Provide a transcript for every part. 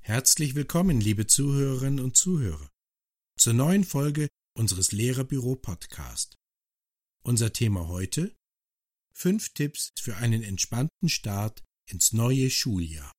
Herzlich willkommen, liebe Zuhörerinnen und Zuhörer, zur neuen Folge unseres Lehrerbüro Podcast. Unser Thema heute Fünf Tipps für einen entspannten Start ins neue Schuljahr.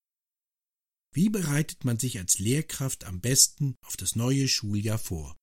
Wie bereitet man sich als Lehrkraft am besten auf das neue Schuljahr vor?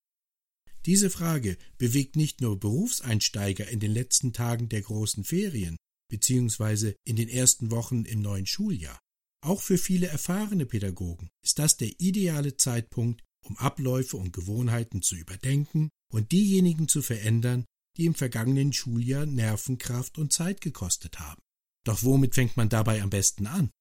Diese Frage bewegt nicht nur Berufseinsteiger in den letzten Tagen der großen Ferien beziehungsweise in den ersten Wochen im neuen Schuljahr. Auch für viele erfahrene Pädagogen ist das der ideale Zeitpunkt, um Abläufe und Gewohnheiten zu überdenken und diejenigen zu verändern, die im vergangenen Schuljahr Nervenkraft und Zeit gekostet haben. Doch womit fängt man dabei am besten an?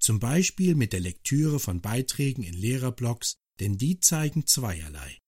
Zum Beispiel mit der Lektüre von Beiträgen in Lehrerblogs, denn die zeigen zweierlei.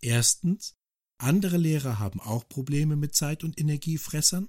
Erstens, andere Lehrer haben auch Probleme mit Zeit- und Energiefressern.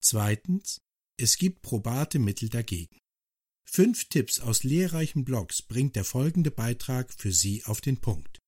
Zweitens, es gibt probate Mittel dagegen. Fünf Tipps aus lehrreichen Blogs bringt der folgende Beitrag für Sie auf den Punkt.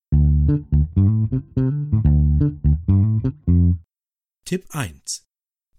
Tipp 1.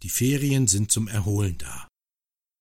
Die Ferien sind zum Erholen da.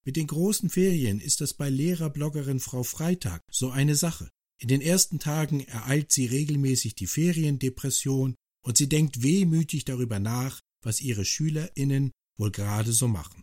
Mit den großen Ferien ist das bei Lehrerbloggerin Frau Freitag so eine Sache. In den ersten Tagen ereilt sie regelmäßig die Feriendepression und sie denkt wehmütig darüber nach, was ihre SchülerInnen wohl gerade so machen.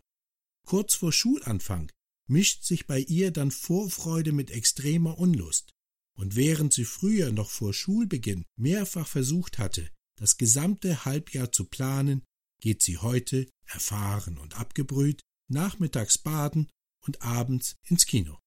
Kurz vor Schulanfang mischt sich bei ihr dann Vorfreude mit extremer Unlust. Und während sie früher noch vor Schulbeginn mehrfach versucht hatte, das gesamte Halbjahr zu planen, geht sie heute, erfahren und abgebrüht, nachmittags baden und abends ins Kino.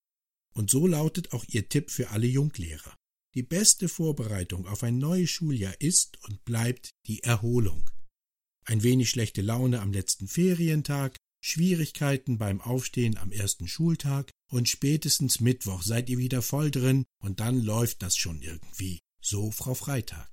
Und so lautet auch ihr Tipp für alle Junglehrer. Die beste Vorbereitung auf ein neues Schuljahr ist und bleibt die Erholung. Ein wenig schlechte Laune am letzten Ferientag, Schwierigkeiten beim Aufstehen am ersten Schultag und spätestens Mittwoch seid ihr wieder voll drin und dann läuft das schon irgendwie. So Frau Freitag.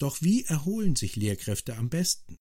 Doch wie erholen sich Lehrkräfte am besten?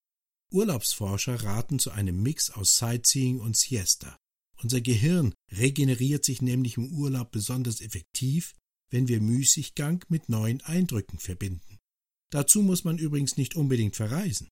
Urlaubsforscher raten zu einem Mix aus Sightseeing und Siesta. Unser Gehirn regeneriert sich nämlich im Urlaub besonders effektiv, wenn wir Müßiggang mit neuen Eindrücken verbinden. Dazu muss man übrigens nicht unbedingt verreisen.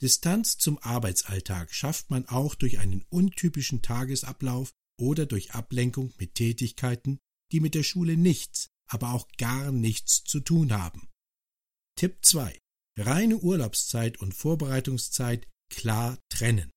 Distanz zum Arbeitsalltag schafft man auch durch einen untypischen Tagesablauf oder durch Ablenkung mit Tätigkeiten, die mit der Schule nichts, aber auch gar nichts zu tun haben. Tipp 2. Reine Urlaubszeit und Vorbereitungszeit klar trennen.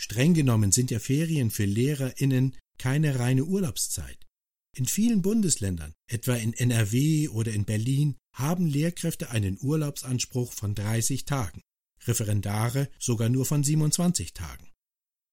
Streng genommen sind ja Ferien für LehrerInnen keine reine Urlaubszeit. In vielen Bundesländern, etwa in NRW oder in Berlin, haben Lehrkräfte einen Urlaubsanspruch von 30 Tagen. Referendare sogar nur von 27 Tagen.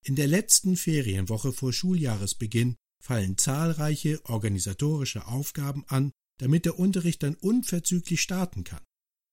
In der letzten Ferienwoche vor Schuljahresbeginn fallen zahlreiche organisatorische Aufgaben an, damit der Unterricht dann unverzüglich starten kann.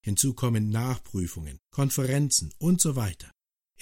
Hinzu kommen Nachprüfungen, Konferenzen und so weiter.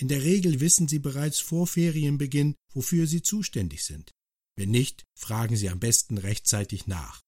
In der Regel wissen Sie bereits vor Ferienbeginn, wofür Sie zuständig sind. Wenn nicht, fragen Sie am besten rechtzeitig nach.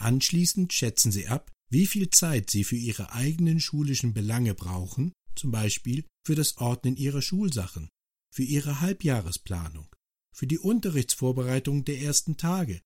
Anschließend schätzen Sie ab, wie viel Zeit Sie für Ihre eigenen schulischen Belange brauchen zum Beispiel für das Ordnen ihrer Schulsachen, für ihre Halbjahresplanung, für die Unterrichtsvorbereitung der ersten Tage,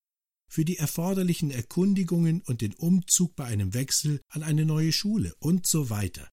für die erforderlichen Erkundigungen und den Umzug bei einem Wechsel an eine neue Schule und so weiter.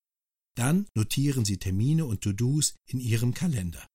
Dann notieren Sie Termine und To-Dos in Ihrem Kalender.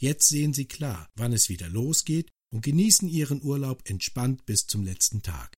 Jetzt sehen Sie klar, wann es wieder losgeht und genießen Ihren Urlaub entspannt bis zum letzten Tag.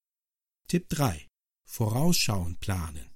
Tipp 3. Vorausschauend planen.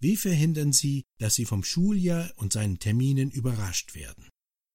Wie verhindern Sie, dass Sie vom Schuljahr und seinen Terminen überrascht werden?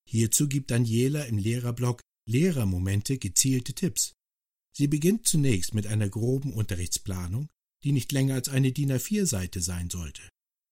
Hierzu gibt Daniela im Lehrerblog Lehrermomente gezielte Tipps. Sie beginnt zunächst mit einer groben Unterrichtsplanung, die nicht länger als eine DIN A4-Seite sein sollte.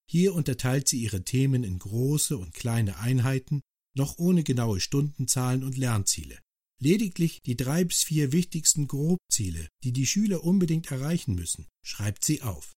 Hier unterteilt sie ihre Themen in große und kleine Einheiten, noch ohne genaue Stundenzahlen und Lernziele. Lediglich die drei bis vier wichtigsten Grobziele, die die Schüler unbedingt erreichen müssen, schreibt sie auf.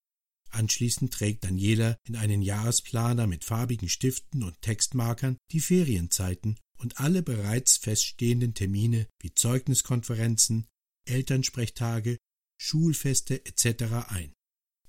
Anschließend trägt Daniela in einen Jahresplaner mit farbigen Stiften und Textmarkern die Ferienzeiten und alle bereits feststehenden Termine wie Zeugniskonferenzen, Elternsprechtage, Schulfeste etc. ein.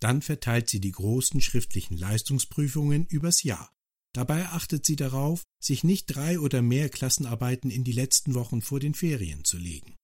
Dann verteilt sie die großen schriftlichen Leistungsprüfungen übers Jahr. Dabei achtet sie darauf, sich nicht drei oder mehr Klassenarbeiten in die letzten Wochen vor den Ferien zu legen.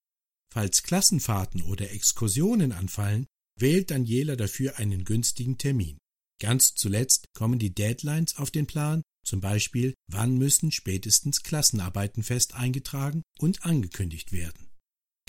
Falls Klassenfahrten oder Exkursionen anfallen, wählt Daniela dafür einen günstigen Termin. Ganz zuletzt kommen die Deadlines auf den Plan, Zum Beispiel, wann müssen spätestens Klassenarbeiten fest eingetragen und angekündigt werden.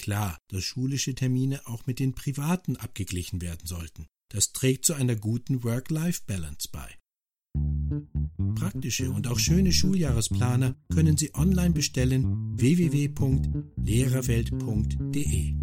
Klar, dass schulische Termine auch mit den privaten abgeglichen werden sollten. Das trägt zu einer guten Work-Life-Balance bei. Praktische und auch schöne Schuljahresplaner können Sie online bestellen www.lehrerwelt.de.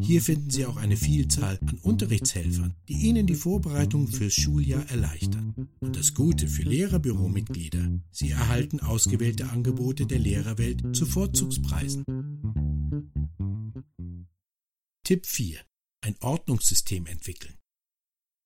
Hier finden Sie auch eine Vielzahl an Unterrichtshelfern, die Ihnen die Vorbereitung fürs Schuljahr erleichtern. Und das Gute für Lehrerbüromitglieder, Sie erhalten ausgewählte Angebote der Lehrerwelt zu Vorzugspreisen. Tipp 4. Ein Ordnungssystem entwickeln.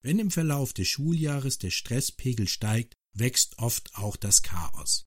Wenn im Verlauf des Schuljahres der Stresspegel steigt, wächst oft auch das Chaos.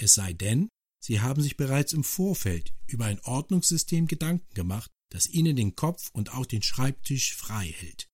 Es sei denn, Sie haben sich bereits im Vorfeld über ein Ordnungssystem Gedanken gemacht, das Ihnen den Kopf und auch den Schreibtisch frei hält.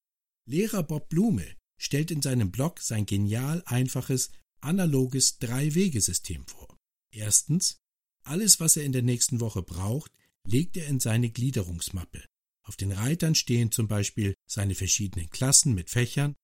Lehrer Bob Blume stellt in seinem Blog sein genial einfaches, analoges Drei-Wege-System vor. Erstens, alles, was er in der nächsten Woche braucht, legt er in seine Gliederungsmappe. Auf den Reitern stehen zum Beispiel seine verschiedenen Klassen mit Fächern,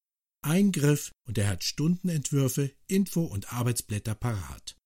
ein Griff und er hat Stundenentwürfe, Info- und Arbeitsblätter parat.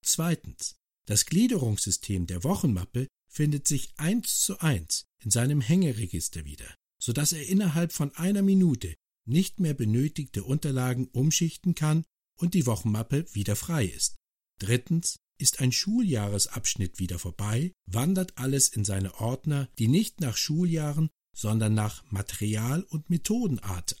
Zweitens. Das Gliederungssystem der Wochenmappe findet sich eins zu eins in seinem Hängeregister wieder, so dass er innerhalb von einer Minute nicht mehr benötigte Unterlagen umschichten kann und die Wochenmappe wieder frei ist. Drittens ist ein Schuljahresabschnitt wieder vorbei, wandert alles in seine Ordner, die nicht nach Schuljahren, sondern nach Material- und Methodenart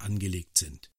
angelegt sind.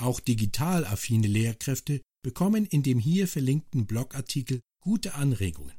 Auch digital affine Lehrkräfte bekommen in dem hier verlinkten Blogartikel gute Anregungen.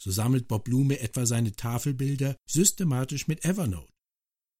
So sammelt Bob Blume etwa seine Tafelbilder systematisch mit Evernote.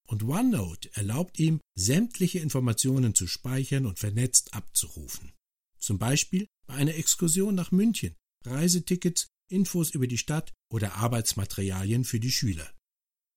Und OneNote erlaubt ihm, sämtliche Informationen zu speichern und vernetzt abzurufen. Zum Beispiel bei einer Exkursion nach München Reisetickets, Infos über die Stadt oder Arbeitsmaterialien für die Schüler.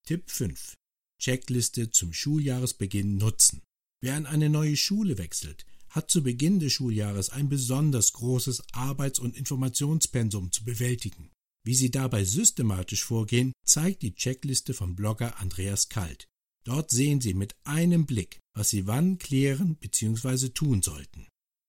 Tipp 5. Checkliste zum Schuljahresbeginn nutzen. Wer an eine neue Schule wechselt, hat zu Beginn des Schuljahres ein besonders großes Arbeits- und Informationspensum zu bewältigen. Wie Sie dabei systematisch vorgehen, zeigt die Checkliste vom Blogger Andreas Kalt. Dort sehen Sie mit einem Blick, was Sie wann klären bzw. tun sollten.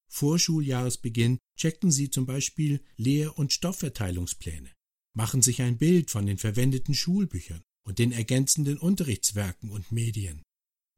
Vor Schuljahresbeginn checken Sie zum Beispiel Lehr- und Stoffverteilungspläne, machen sich ein Bild von den verwendeten Schulbüchern und den ergänzenden Unterrichtswerken und Medien.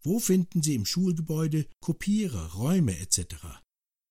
Wo finden Sie im Schulgebäude Kopierer, Räume etc.?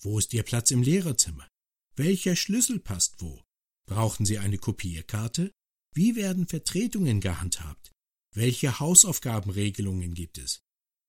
Wo ist Ihr Platz im Lehrerzimmer? Welcher Schlüssel passt wo? Brauchen Sie eine Kopierkarte? Wie werden Vertretungen gehandhabt? Welche Hausaufgabenregelungen gibt es?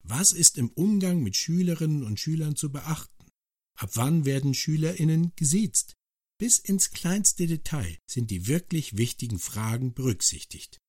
Was ist im Umgang mit Schülerinnen und Schülern zu beachten? Ab wann werden SchülerInnen gesiezt? Bis ins kleinste Detail sind die wirklich wichtigen Fragen berücksichtigt.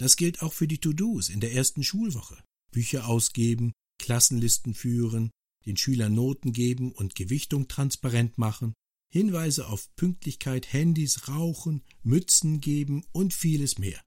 Das gilt auch für die To-Dos in der ersten Schulwoche. Bücher ausgeben, Klassenlisten führen, den Schülern Noten geben und Gewichtung transparent machen, Hinweise auf Pünktlichkeit, Handys, Rauchen, Mützen geben und vieles mehr.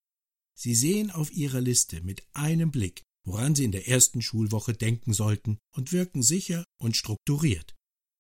Sie sehen auf Ihrer Liste mit einem Blick, woran Sie in der ersten Schulwoche denken sollten und wirken sicher und strukturiert.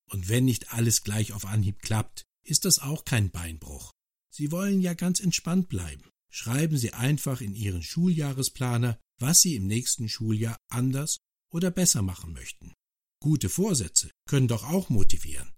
Und wenn nicht alles gleich auf Anhieb klappt, ist das auch kein Beinbruch. Sie wollen ja ganz entspannt bleiben. Schreiben Sie einfach in Ihren Schuljahresplaner, was Sie im nächsten Schuljahr anders oder besser machen möchten. Gute Vorsätze können doch auch motivieren.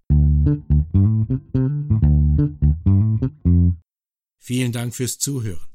Vielen Dank fürs Zuhören.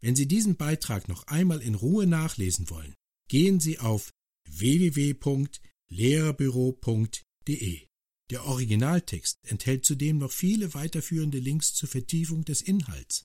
Wenn Sie diesen Beitrag noch einmal in Ruhe nachlesen wollen, gehen Sie auf www.lehrerbüro.de. Der Originaltext enthält zudem noch viele weiterführende Links zur Vertiefung des Inhalts.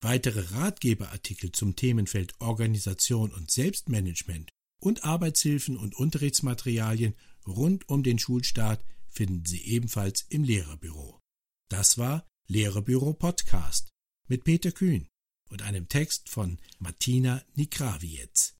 Weitere Ratgeberartikel zum Themenfeld Organisation und Selbstmanagement und Arbeitshilfen und Unterrichtsmaterialien rund um den Schulstart finden Sie ebenfalls im Lehrerbüro. Das war Lehrerbüro Podcast mit Peter Kühn und einem Text von Martina Nikrawiec.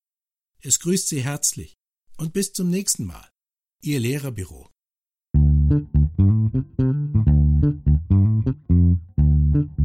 Es grüßt Sie herzlich und bis zum nächsten Mal. Ihr Lehrerbüro. Thank you.